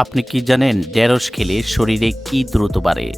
আপনি কি জানেন ঢেঁড়স খেলে শরীরে কি দ্রুত বাড়ে?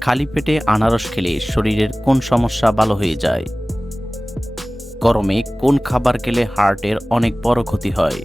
খালি পেটে আনারস খেলে শরীরের কোন সমস্যা ভালো হয়ে যায়? গরমে কোন খাবার খেলে হার্টের অনেক বড় ক্ষতি হয়?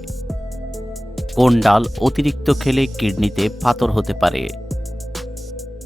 কোন ডাল অতিরিক্ত খেলে কিডনিতে পাথর হতে পারে?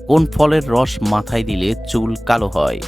কোন ফলের রস মাথায় দিলে চুল কালো হয়?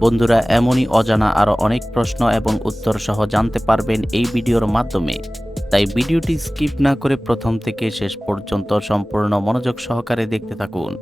বন্ধুরা, এমনই অজানা আরও অনেক প্রশ্ন এবং উত্তর সহ জানতে পারবেন এই ভিডিওর মাধ্যমে। তাই ভিডিওটি স্কিপ না করে প্রথম থেকে শেষ পর্যন্ত সম্পূর্ণ মনোযোগ সহকারে দেখতে থাকুন।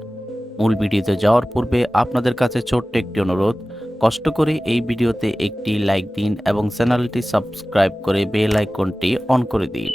মূল ভিডিওতে যাওয়ার পূর্বে আপনাদের কাছে ছোট্ট একটি অনুরোধ, কষ্ট করে এই ভিডিওতে একটি লাইক দিন এবং চ্যানেলটি সাবস্ক্রাইব করে বেল আইকনটি অন করে দিন।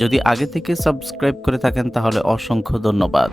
যদি আগে থেকে সাবস্ক্রাইব করে থাকেন তাহলে অসংখ্য ধন্যবাদ।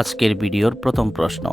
আজকের ভিডিওর প্রথম প্রশ্ন,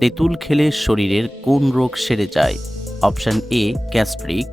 তেঁতুল খেলে শরীরের কোন রোগ সেরে যায়? অপশন এ, গ্যাস্ট্রিক,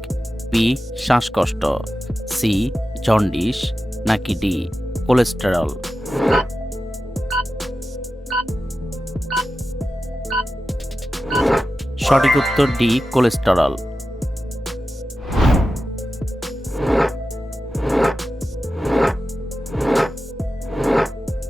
বি, শ্বাসকষ্ট, সি, জন্ডিস, নাকি ডি, কোলেস্টেরল। সঠিক উত্তর ডি, কোলেস্টেরল।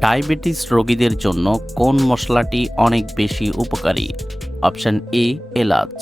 ডায়াবেটিস রোগীদের জন্য কোন মশলাটি অনেক বেশি উপকারী? অপশন এ, এলাচ।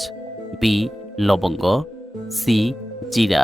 বি, লবঙ্গ, সি, জিরা,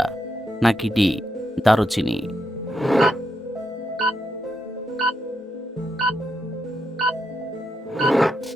নাকি ডি, দারুচিনি।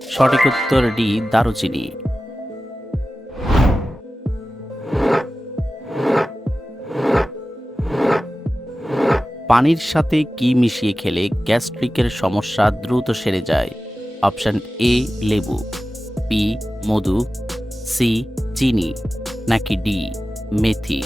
সঠিক উত্তর ডি, দারুচিনি। পানির সাথে কি মিশিয়ে খেলে গ্যাস্ট্রিকের সমস্যা দ্রুত সেরে যায়? অপশন এ, লেবু, বি, মধু, সি চিনি নাকি ডি, মেথি?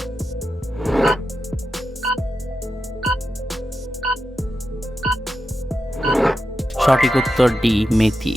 সঠিক উত্তর ডি, মেথি।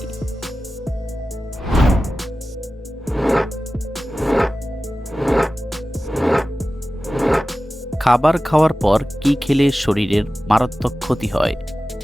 খাবার খাওয়ার পর কি খেলে শরীরের মারাত্মক ক্ষতি হয়?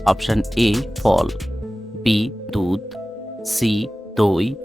অপশন এ, ফল, বি, দুধ, সি, দই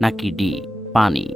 নাকি ডি, পানি?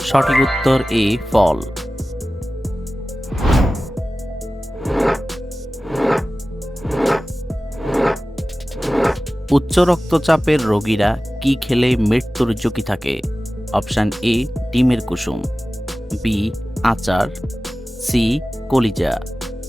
সঠিক উত্তর এ, ফল। উচ্চ রক্তচাপের রোগীরা কি খেলে মৃত্যুর ঝুঁকি থাকে? অপশান এ, ডিমের কুসুম। বি, আচার। সি, কলিজা।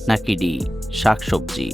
নাকি ডি, শাকসবজি।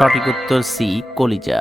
সঠিক উত্তর সি, কলিজা।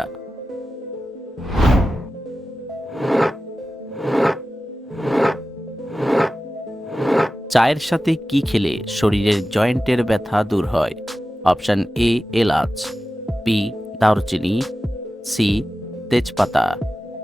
চায়ের সাথে কি খেলে শরীরের জয়েন্টের ব্যথা দূর হয়? অপশান এ, এলাচ বি দারুচিনি সি তেজপাতা,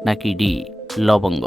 নাকি ডি লবঙ্গ।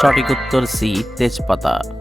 সঠিক উত্তর সি, তেজপাতা।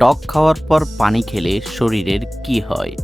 টক খাওয়ার পর পানি খেলে শরীরের কি হয়?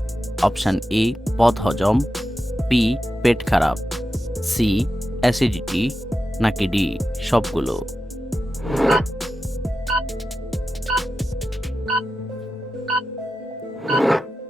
অপশান এ, পথ হজম বি পেট খারাপ সি অ্যাসিডিটি, নাকি ডি সবগুলো।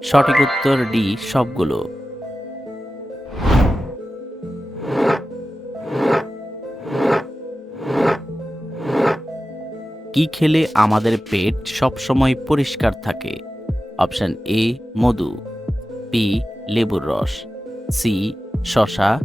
সঠিক উত্তর ডি সবগুলো। কি খেলে আমাদের পেট সবসময় পরিষ্কার থাকে? অপশান এ, মধু বি লেবুর রস সি শশা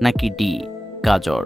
নাকি ডি গাজর?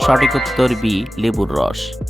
সঠিক উত্তর বি লেবুর রস।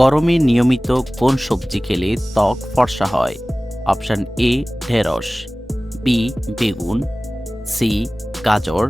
গরমে নিয়মিত কোন সবজি খেলে ত্বক ফর্সা হয়? অপশান এ, ঢেঁড়স, বি, বেগুন, সি, গাজর,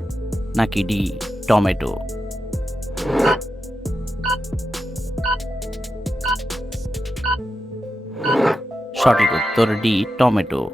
নাকি ডি, টমেটো? সঠিক উত্তর ডি, টমেটো।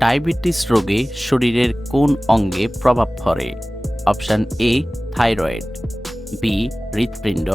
ডায়াবেটিস রোগে শরীরের কোন অঙ্গে প্রভাব পড়ে? অপশান এ, থাইরয়েড, বি, হৃৎপিণ্ড,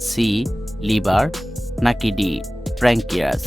সি, লিভার, নাকি ডি প্র্যাঙ্কিয়াস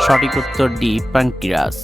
সঠিক উত্তর ডি প্যাঙ্কিরাস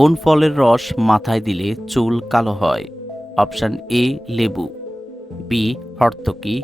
কোন ফলের রস মাথায় দিলে চুল কালো হয়? অপশান এ, লেবু। বি, হর্তকি।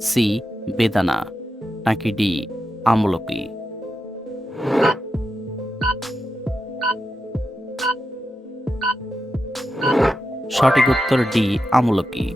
সি, বেদানা। নাকি ডি, আমলকি। সঠিক উত্তর ডি, আমলকি।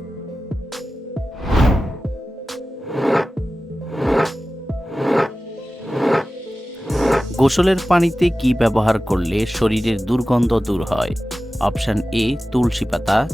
গোসলের পানিতে কি ব্যবহার করলে শরীরের দুর্গন্ধ দূর হয়? অপশান এ তুলসী পাতা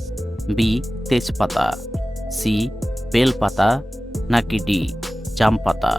বি তেজপাতা সি বেলপাতা নাকি ডি জাম পাতা?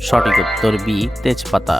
সঠিক উত্তর বি তেজপাতা।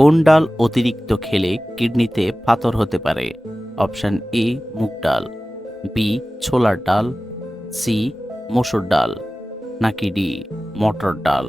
কোন ডাল অতিরিক্ত খেলে কিডনিতে পাথর হতে পারে? অপশান এ, মুগ ডাল, বি, ছোলার ডাল, সি, মসুর ডাল, নাকি ডি, মটর ডাল?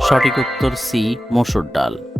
সঠিক উত্তর সি, মসুর ডাল।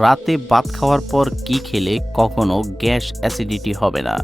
রাতে ভাত খাওয়ার পর কি খেলে কখনো গ্যাস অ্যাসিডিটি হবে না?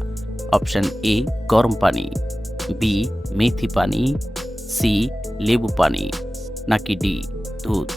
অপশন এ, গরম পানি। বি, মেথি পানি। সি, লেবু পানি। নাকি ডি, দুধ?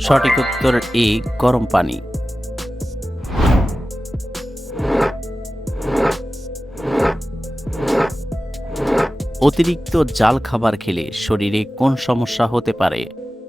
সঠিক উত্তর এ, গরম পানি। অতিরিক্ত জাল খাবার খেলে শরীরে কোন সমস্যা হতে পারে?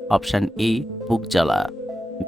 অপশান এ, বুক জ্বালা,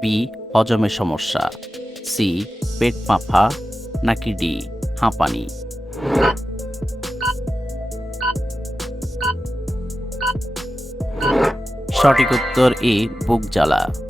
বি, হজমে সমস্যা, সি, পেট পাফা নাকি ডি, হাঁপানি। সঠিক উত্তর এ, বুক জ্বালা।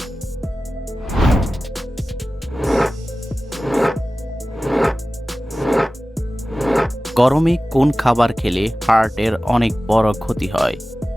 গরমে কোন খাবার খেলে হার্টের অনেক বড় ক্ষতি হয়?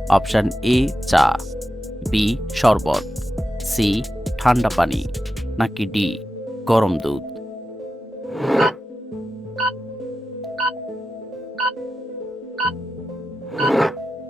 অপশান এ, চা। বি, শরবত। সি, ঠান্ডা পানি। নাকি ডি, গরম দুধ।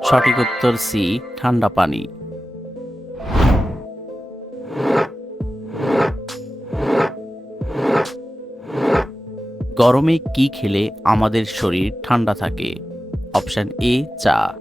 সঠিক উত্তর সি, ঠান্ডা পানি। গরমে কি খেলে আমাদের শরীর ঠান্ডা থাকে? অপশান এ, চা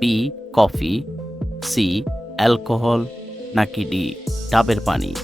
বি কফি সি অ্যালকোহল, নাকি ডি ডাবের পানি?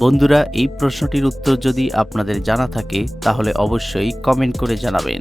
বন্ধুরা, এই প্রশ্নটির উত্তর যদি আপনাদের জানা থাকে, তাহলে অবশ্যই কমেন্ট করে জানাবেন।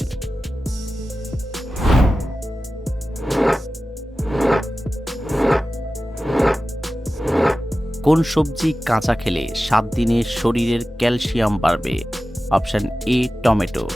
কোন সবজি কাঁচা খেলে সাত দিনে শরীরের ক্যালসিয়াম বাড়বে? অপশান এ, টমেটো,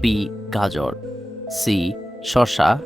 বি, গাজর, সি শশা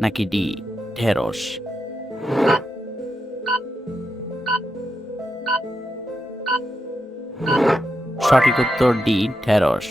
নাকি ডি, ঢেঁড়স? সঠিক উত্তর ডি, ঢেঁড়স।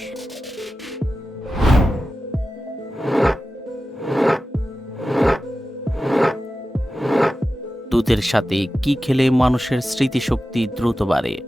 দুধের সাথে কি খেলে মানুষের স্মৃতিশক্তি দ্রুত বাড়ে?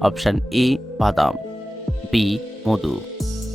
অপশান এ, বাদাম। বি, মধু।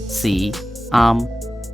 সি, আম,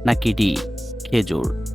নাকি ডি, খেজুর।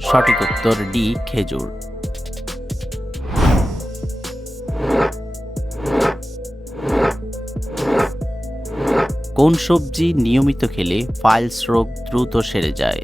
সঠিক উত্তর ডি, খেজুর। কোন সবজি নিয়মিত খেলে ফাইলস রোগ দ্রুত সেরে যায়?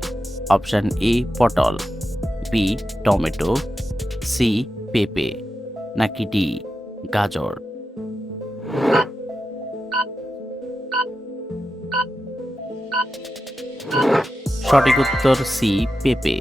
অপশান এ পটল বি টমেটো সি পেঁপে, নাকি ডি গাজর? সঠিক উত্তর সি পেঁপে।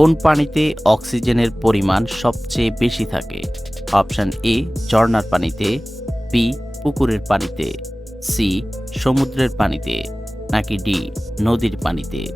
কোন পানিতে অক্সিজেনের পরিমাণ সবচেয়ে বেশি থাকে? অপশন এ, ঝর্ণার পানিতে, বি, পুকুরের পানিতে, সি, সমুদ্রের পানিতে, নাকি ডি, নদীর পানিতে?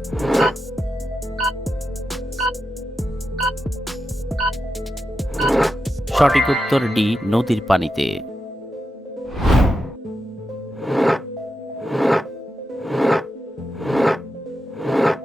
সঠিক উত্তর ডি, নদীর পানিতে।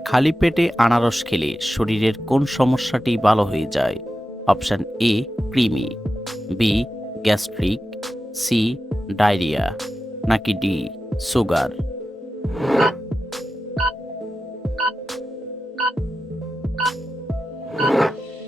খালি পেটে আনারস খেলে শরীরের কোন সমস্যাটি ভালো হয়ে যায়? অপশান এ কৃমি বি গ্যাস্ট্রিক। C diarrhoea. নাকি ডি সুগার।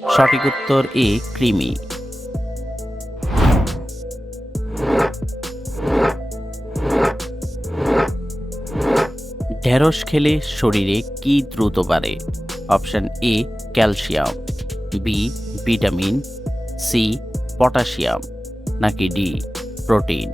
সঠিক উত্তর এ কৃমি ঢেঁড়স খেলে শরীরে কি দ্রুত বাড়ে? Option A, calcium, B, vitamin, C, potassium, নাকি ডি, প্রোটিন?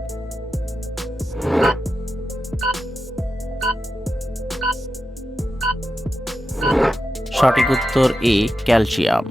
সঠিক উত্তর এ, ক্যালসিয়াম।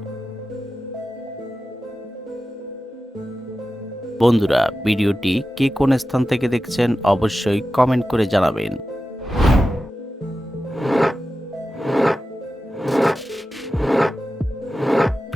বন্ধুরা, ভিডিওটি কে কোন স্থান থেকে দেখছেন অবশ্যই কমেন্ট করে জানাবেন।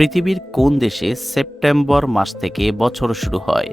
পৃথিবীর কোন দেশে সেপ্টেম্বর মাস থেকে বছর শুরু হয়?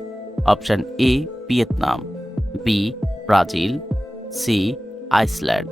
Option A, Vietnam, B, Brazil, C, Iceland,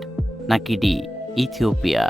নাকি ডি, ইথিওপিয়া?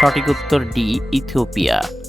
সঠিক উত্তর ডি, ইথিওপিয়া।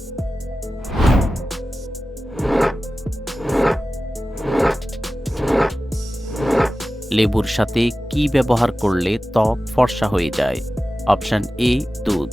লেবুর সাথে কি ব্যবহার করলে ত্বক ফর্সা হয়ে যায়? অপশন এ, দুধ।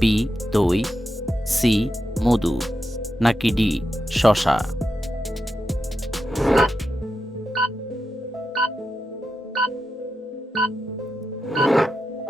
বি, দই। সি, মধু। নাকি ডি, শশা?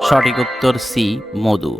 সঠিক উত্তর সি, মধু।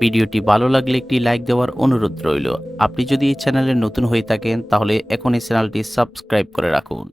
ভিডিওটি ভালো লাগলে একটি লাইক দেওয়ার অনুরোধ রইল। আপনি যদি এই চ্যানেলে নতুন হয়ে থাকেন, তাহলে এখন এই চ্যানেলটি সাবস্ক্রাইব করে রাখুন।